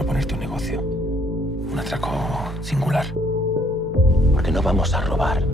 proponerte un negocio. Un atraco singular. Porque no vamos a robar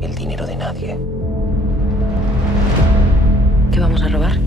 el dinero de nadie. ¿Qué vamos a robar?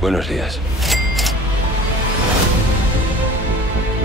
Buenos días.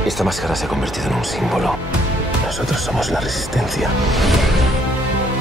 Esta máscara se ha convertido en un símbolo. Nosotros somos la resistencia.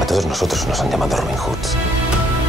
A todos nosotros nos han llamado Robin Hoods.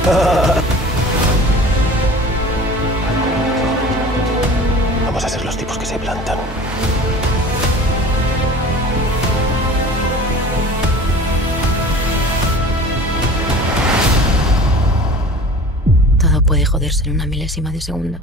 Vamos a ser los tipos que se plantan. Todo puede joderse en una milésima de segundo.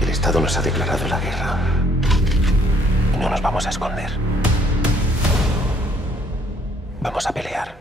El Estado nos ha declarado la guerra. Y no nos vamos a esconder. A pelear.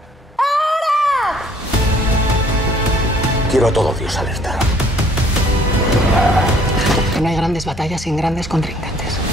Quiero a todo Dios alerta. No hay grandes batallas sin grandes contrincantes.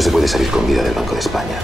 No se puede salir con vida del Banco de España.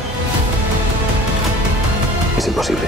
Es imposible.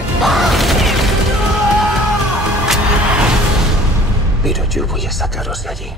Pero yo voy a sacaros de allí.